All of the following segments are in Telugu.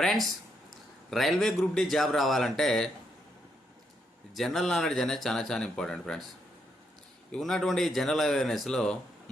Friends railway group D job రావాలంటే జనరల్ నాలెడ్జ్ అనేది చాలా చాలా ఇంపార్టెంట్ ఫ్రెండ్స్. ఉన్నటువంటి జనరల్ అవేర్నెస్లో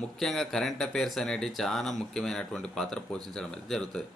ముఖ్యంగా కరెంట్ అఫైర్స్ అనేవి చాలా ముఖ్యమైనటువంటి పాత్ర పోషించడం అనేది జరుగుతుంది.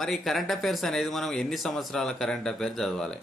మరి ఈ కరెంట్ అఫైర్స్ అనేది మనం ఎన్ని సంవత్సరాల కరెంట్ అఫైర్స్ చదవాలి?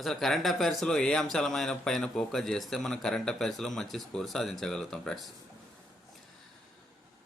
అసలు కరెంట్ అఫైర్స్లో ఏ అంశాలమైన పైన ఫోకస్ చేస్తే మనం కరెంట్ అఫైర్స్లో మంచి స్కోర్ సాధించగలుగుతాం ఫ్రెండ్స్?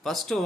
ఫస్ట్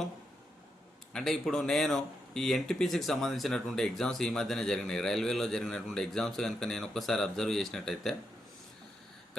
అంటే ఇప్పుడు నేను ఈ ఎన్టీపీసీకి సంబంధించినటువంటి ఎగ్జామ్స్ ఈ మధ్యనే జరిగినాయి. రైల్వేలో జరిగినటువంటి ఎగ్జామ్స్ కనుక నేను ఒక్కసారి అబ్జర్వ్ చేసినట్టయితే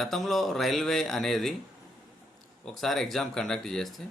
గతంలో రైల్వే అనేది ఒకసారి ఎగ్జామ్ కండక్ట్ చేస్తే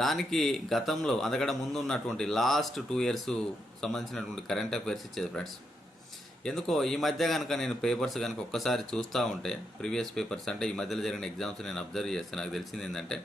దానికి గతంలో అంతకంటే ముందు ఉన్నటువంటి లాస్ట్ టూ ఇయర్స్ సంబంధించినటువంటి కరెంట్ అఫైర్స్ ఇచ్చేది ఫ్రెండ్స్ ఎందుకో ఈ మధ్య కనుక నేను పేపర్స్ కనుక ఒక్కసారి చూస్తూ ఉంటే ప్రీవియస్ పేపర్స్ అంటే ఈ మధ్యలో జరిగిన ఎగ్జామ్స్ నేను అబ్జర్వ్ చేస్తే నాకు తెలిసింది ఏంటంటే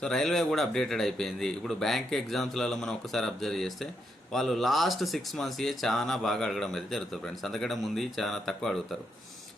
సో రైల్వే కూడా అప్డేటెడ్ అయిపోయింది. ఇప్పుడు బ్యాంక్ ఎగ్జామ్స్లలో మనం ఒకసారి అబ్జర్వ్ చేస్తే వాళ్ళు లాస్ట్ సిక్స్ మంత్స్ చాలా బాగా అడగడం అయితే జరుగుతుంది ఫ్రెండ్స్. అందుకంటే ముందు చాలా తక్కువ అడుగుతారు.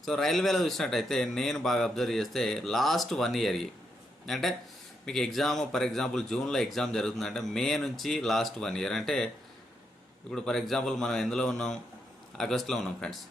సో రైల్వేలో చూసినట్టయితే నేను బాగా అబ్జర్వ్ చేస్తే లాస్ట్ వన్ ఇయర్ అంటే మీకు ఎగ్జామ్ ఫర్ ఎగ్జాంపుల్ జూన్లో ఎగ్జామ్ జరుగుతుందంటే మే నుంచి లాస్ట్ వన్ ఇయర్. అంటే ఇప్పుడు ఫర్ ఎగ్జాంపుల్ మనం ఎందులో ఉన్నాం? ఆగస్ట్లో ఉన్నాం ఫ్రెండ్స్.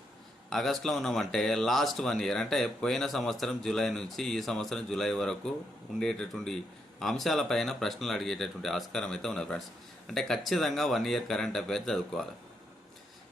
ఆగస్ట్లో ఉన్నామంటే లాస్ట్ వన్ ఇయర్. అంటే పోయిన సంవత్సరం జూలై నుంచి ఈ సంవత్సరం జూలై వరకు ఉండేటటువంటి అంశాలపైన ప్రశ్నలు అడిగేటటువంటి ఆస్కారం అయితే ఉన్నది ఫ్రెండ్స్ అంటే ఖచ్చితంగా వన్ ఇయర్ కరెంట్ అఫైర్స్ చదువుకోవాలి.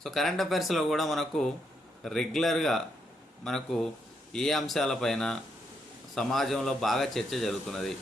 సో కరెంట్ అఫైర్స్లో కూడా మనకు రెగ్యులర్గా మనకు ఏ అంశాలపైన సమాజంలో బాగా చర్చ జరుగుతున్నది.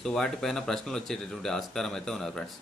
సో వాటిపైన ప్రశ్నలు వచ్చేటటువంటి ఆస్కారం అయితే ఉన్నది ఫ్రెండ్స్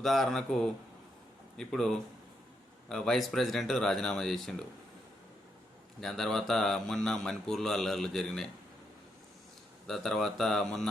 ఉదాహరణకు ఇప్పుడు వైస్ ప్రెసిడెంట్ రాజీనామా చేసిండు. దాని తర్వాత మొన్న మణిపూర్లో అల్లర్లు జరిగినాయి. తర్వాత మొన్న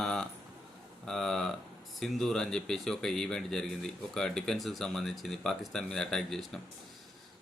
సింధూర్ అని చెప్పేసి ఒక ఈవెంట్ జరిగింది. ఒక డిఫెన్స్కి సంబంధించింది. పాకిస్తాన్ మీద అటాక్ చేసినాం.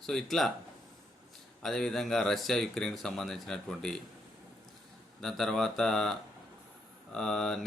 సో ఇట్లా అదేవిధంగా రష్యా యుక్రెయిన్కి సంబంధించినటువంటి దాని తర్వాత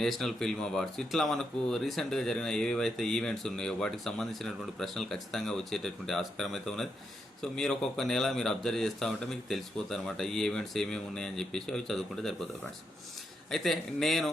నేషనల్ ఫిల్మ్ అవార్డ్స్. ఇట్లా మనకు రీసెంట్గా జరిగిన ఏవైతే ఈవెంట్స్ ఉన్నాయో వాటికి సంబంధించినటువంటి ప్రశ్నలు ఖచ్చితంగా వచ్చేటటువంటి ఆస్కారం అయితే ఉన్నది. సో మీరు ఒక్కొక్క నెల మీరు అబ్జర్వ్ చేస్తూ ఉంటే మీకు తెలిసిపోతుంది అనమాట ఈ ఈవెంట్స్ ఏమేమి ఉన్నాయని చెప్పేసి అవి చదువుకుంటే సరిపోతుంది ఫ్రెండ్స్. అయితే నేను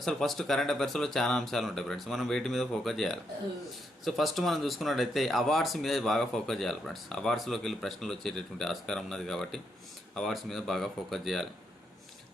అసలు ఫస్ట్ కరెంట్ అఫైర్స్లో చాలా అంశాలు ఉంటాయి ఫ్రెండ్స్ మనం వేటి మీద ఫోకస్ చేయాలి. సో ఫస్ట్ మనం చూసుకున్నట్టయితే అవార్డ్స్ మీద బాగా ఫోకస్ చేయాలి ఫ్రెండ్స్ అవార్డ్స్లోకి వెళ్ళి ప్రశ్నలు వచ్చేటటువంటి ఆస్కారం ఉన్నది కాబట్టి అవార్డ్స్ మీద బాగా ఫోకస్ చేయాలి.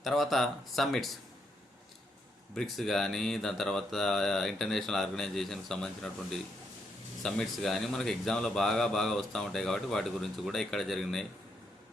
తర్వాత సమ్మిట్స్ బ్రిక్స్ కానీ దాని తర్వాత ఇంటర్నేషనల్ ఆర్గనైజేషన్కి సంబంధించినటువంటి సమ్మిట్స్ కానీ మనకి ఎగ్జామ్లో బాగా బాగా వస్తూ ఉంటాయి కాబట్టి వాటి గురించి కూడా ఇక్కడ జరిగినాయి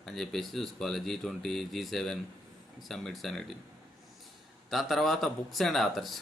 అని చెప్పేసి చూసుకోవాలి. G twenty G seven summits అనేటివి. దాని తర్వాత books and authors.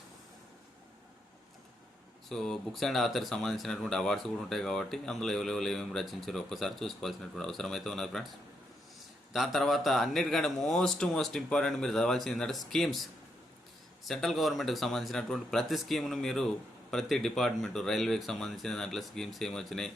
So books and authors సంబంధించినటువంటి అవార్డ్స్ కూడా ఉంటాయి కాబట్టి అందులో ఎవరెవరు ఏమేమి రచించారో ఒక్కసారి చూసుకోవాల్సినటువంటి అవసరం అయితే ఉన్నది ఫ్రెండ్స్ దాని తర్వాత అన్నిటికంటే మోస్ట్ మోస్ట్ ఇంపార్టెంట్ మీరు చదవాల్సింది ఏంటంటే స్కీమ్స్ సెంట్రల్ గవర్నమెంట్కి సంబంధించినటువంటి ప్రతి స్కీమ్ను మీరు ప్రతి డిపార్ట్మెంట్ రైల్వేకి సంబంధించిన దాంట్లో స్కీమ్స్ ఏమి వచ్చినాయి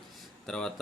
తర్వాత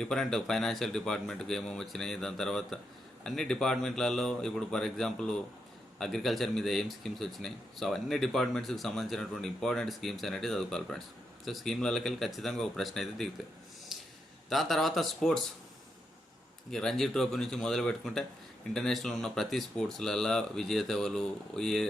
డిఫరెంట్ ఫైనాన్షియల్ డిపార్ట్మెంట్కి ఏమేమి వచ్చినాయి దాని తర్వాత అన్ని డిపార్ట్మెంట్లలో ఇప్పుడు ఫర్ ఎగ్జాంపుల్ అగ్రికల్చర్ మీద ఏం స్కీమ్స్ వచ్చినాయి? సో అవన్నీ డిపార్ట్మెంట్స్కి సంబంధించినటువంటి ఇంపార్టెంట్ స్కీమ్స్ అనేవి చదువుకోవాలి ఫ్రెండ్స్. సో స్కీమ్లకి వెళ్ళి ఖచ్చితంగా ఒక ప్రశ్న అయితే దిగుతాయి. దాని తర్వాత స్పోర్ట్స్. ఈ రంజీ ట్రోఫీ నుంచి మొదలు పెట్టుకుంటే ఇంటర్నేషనల్ ఉన్న ప్రతి స్పోర్ట్స్లలో విజేత ఎవరు ఏ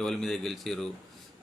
ఎవరి మీద గెలిచారు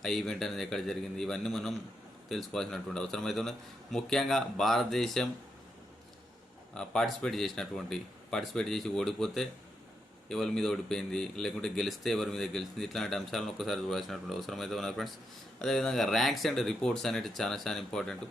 ఆ ఈవెంట్ అనేది ఎక్కడ జరిగింది ఇవన్నీ మనం తెలుసుకోవాల్సినటువంటి అవసరం అయితే ఉన్నది. ముఖ్యంగా భారతదేశం పార్టిసిపేట్ చేసినటువంటి పార్టిసిపేట్ చేసి ఓడిపోతే ఎవరి మీద ఓడిపోయింది లేకుంటే గెలిస్తే ఎవరి మీద గెలిచింది ఇట్లాంటి అంశాలను ఒకసారి చూడాల్సినటువంటి అవసరం అయితే ఉన్నది ఫ్రెండ్స్ అదేవిధంగా ర్యాంక్స్ అండ్ రిపోర్ట్స్ అనేవి చాలా చాలా ఇంపార్టెంట్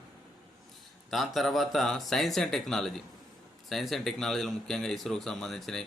దాని తర్వాత science and technology science and టెక్నాలజీలో ముఖ్యంగా ఇస్రోకి సంబంధించినవి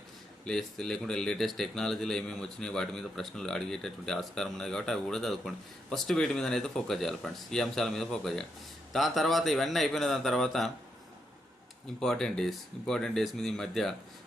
లేస్తే లేకుంటే లేటెస్ట్ టెక్నాలజీలో ఏమేమి వచ్చినాయి వాటి మీద ప్రశ్నలు అడిగేటటువంటి ఆస్కారం ఉన్నది కాబట్టి అవి కూడా చదువుకోండి. ఫస్ట్ వీటి మీద అయితే ఫోకస్ చేయాలి ఫ్రెండ్స్ ఈ అంశాల మీద ఫోకస్ చేయాలి. దాని తర్వాత ఇవన్నీ అయిపోయిన దాని తర్వాత ఇంపార్టెంట్ డేస్ ఇంపార్టెంట్ డేస్ మీద ఈ మధ్య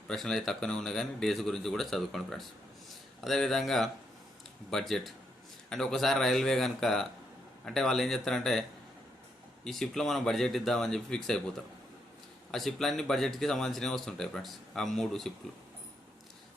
ప్రశ్నలు అయితే తక్కువనే ఉన్నాయి కానీ డేస్ గురించి కూడా చదువుకోండి ఫ్రెండ్స్. అదేవిధంగా బడ్జెట్. అంటే ఒకసారి రైల్వే కనుక అంటే వాళ్ళు ఏం చేస్తారంటే ఈ షిప్లో మనం బడ్జెట్ ఇద్దామని చెప్పి ఫిక్స్ అయిపోతారు ఆ షిప్లన్నీ బడ్జెట్కి సంబంధించినవి వస్తుంటాయి ఫ్రెండ్స్ ఆ మూడు షిప్లు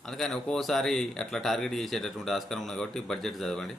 అందుకని ఒక్కోసారి అట్లా టార్గెట్ చేసేటటువంటి ఆస్కారం ఉంది కాబట్టి బడ్జెట్ చదవండి.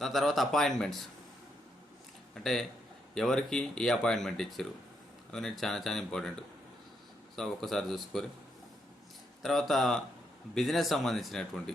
దాని తర్వాత అపాయింట్మెంట్స్. అంటే ఎవరికి ఏ అపాయింట్మెంట్ ఇచ్చారు అవన్నీ చాలా చాలా ఇంపార్టెంట్. సో ఒక్కసారి చూసుకోరు తర్వాత బిజినెస్ సంబంధించినటువంటి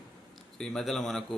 సో ఈ మధ్యలో మనకు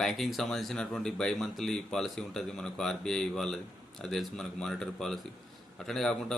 బ్యాంకింగ్ సంబంధించినటువంటి బై మంత్లీ పాలసీ ఉంటుంది మనకు ఆర్బీఐ వాళ్ళది. అది తెలుసు మనకు మానిటరీ పాలసీ. అట్లనే కాకుండా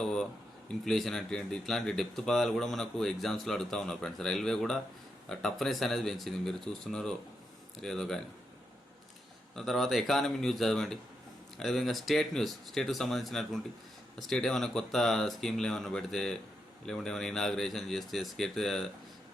ఇన్ఫ్లేషన్ అంటే ఏంటి ఇట్లాంటి డెప్త్ పదాలు కూడా మనకు ఎగ్జామ్స్లో అడుగుతూ ఉన్నారు ఫ్రెండ్స్. రైల్వే కూడా టఫ్నెస్ అనేది పెంచింది. మీరు చూస్తున్నారో లేదో కానీ. తర్వాత ఎకానమీ న్యూస్ చదవండి. అదేవిధంగా స్టేట్ న్యూస్ స్టేట్కి సంబంధించినటువంటి స్టేట్ ఏమైనా కొత్త స్కీమ్లు ఏమైనా పెడితే లేకుంటే ఏమైనా ఇనాగ్రేషన్ చేస్తే స్టేట్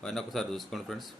అవన్నీ ఒకసారి చూసుకోండి ఫ్రెండ్స్.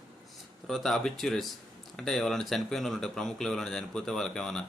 తర్వాత అబిచ్యురేట్స్ అంటే ఎవరైనా చనిపోయిన వాళ్ళు ఉంటే ప్రముఖులు ఎవరైనా చనిపోతే వాళ్ళకి ఏమైనా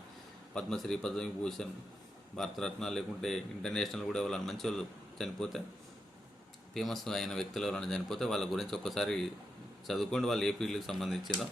పద్మశ్రీ పద్మవిభూషణ్ భారతరత్న లేకుంటే ఇంటర్నేషనల్ కూడా ఎవరైనా మంచి వాళ్ళు చనిపోతే ఫేమస్ అయిన వ్యక్తులు ఎవరైనా చనిపోతే వాళ్ళ గురించి ఒక్కసారి చదువుకోండి. వాళ్ళు ఏ ఫీల్డ్కి సంబంధించిందో.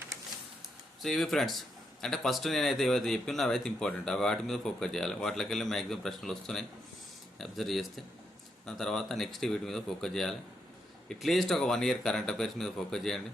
సో ఇవి ఫ్రెండ్స్ అంటే ఫస్ట్ నేనైతే ఏవైతే చెప్పినా అవైతే ఇంపార్టెంట్ అవి వాటి మీద ఫోకస్ చేయాలి. వాటికి వెళ్ళి మ్యాక్సిమం ప్రశ్నలు వస్తున్నాయి. అబ్జర్వ్ చేస్తే. దాని తర్వాత నెక్స్ట్ వీటి మీద ఫోకస్ చేయాలి. అట్లీస్ట్ ఒక వన్ ఇయర్ కరెంట్ అఫైర్స్ మీద ఫోకస్ చేయండి.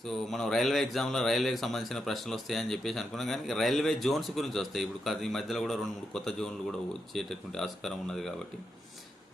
సో మనం రైల్వే ఎగ్జామ్లో రైల్వేకి సంబంధించిన ప్రశ్నలు వస్తాయని చెప్పేసి అనుకున్నాం కానీ రైల్వే జోన్స్ గురించి వస్తాయి. ఇప్పుడు ఈ మధ్యలో కూడా రెండు మూడు కొత్త జోన్లు కూడా వచ్చేటటువంటి ఆస్కారం ఉన్నది కాబట్టి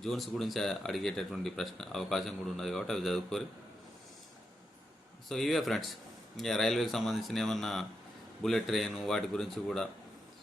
జోన్స్ గురించి అడిగేటటువంటి ప్రశ్న అవకాశం కూడా ఉన్నది కాబట్టి అవి చదువుకోరు. సో ఇవే ఫ్రెండ్స్ రైల్వేకి సంబంధించిన ఏమన్నా బుల్లెట్ ట్రైన్ వాటి గురించి కూడా.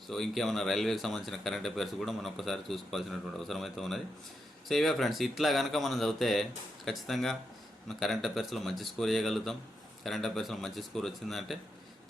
సో ఇంకేమైనా రైల్వేకి సంబంధించిన కరెంట్ అఫైర్స్ కూడా మనం ఒకసారి చూసుకోవాల్సినటువంటి అవసరం అయితే ఉన్నది. సో ఇవే ఫ్రెండ్స్. ఇట్లా కనుక మనం చదివితే ఖచ్చితంగా మన కరెంట్ అఫైర్స్లో మంచి స్కోర్ చేయగలుగుతాం కరెంట్ అఫైర్స్లో మంచి స్కోర్ వచ్చిందంటే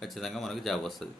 ఖచ్చితంగా మనకు జాబ్ వస్తుంది.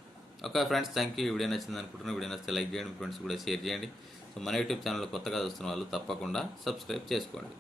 Okay friends thank you. Video నచ్చింది అనుకుంటున్నా వీడియో నచ్చితే లైక్ చేయండి ఫ్రెండ్స్ కూడా షేర్ చేయండి. సో మన యూట్యూబ్ ఛానల్ కొత్తగా చూస్తున్న వాళ్ళు తప్పకుండా సబ్స్క్రైబ్ చేసుకోండి.